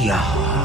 यहाँ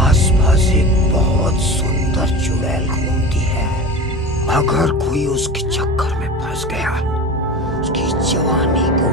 आसपास एक बहुत सुंदर चुड़ैल घूमती है। अगर कोई उसके चक्कर में फंस गया, उसकी जवानी को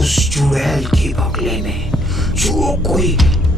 उस चुड़ैल के बगले में जो कोई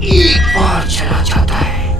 एक बार चला जाता है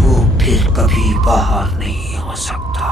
वो फिर कभी बाहर नहीं आ सकता।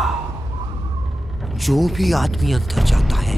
जो भी आदमी अंदर जाता है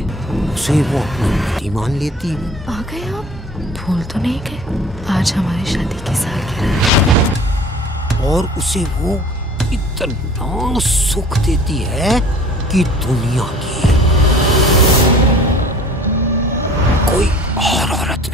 उसे वो अपना पति मान लेती है। आ गए आप? भूल तो नहीं गए। आज हमारी शादी की सालगिरह और उसे वो इतना सुख देती है कि दुनिया की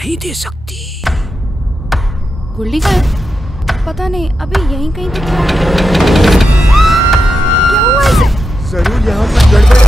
नहीं दे सकती। गुल्ली का पता नहीं अभी यहीं कहीं तो क्या हुआ इसे? ज़रूर यहाँ कुछ गड़बड़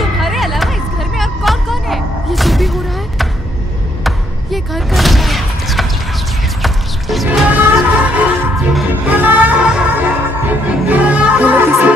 तुम्हारे अलावा इस घर में और कौन कौन है? ये जो भी हो रहा है? ये घर का है।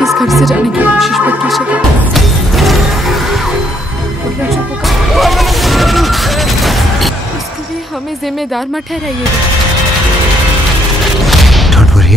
इस घर से जाने की कोशिश मत कीजिएगा हमें जिम्मेदार मत ठहराइएगा डोंट वरी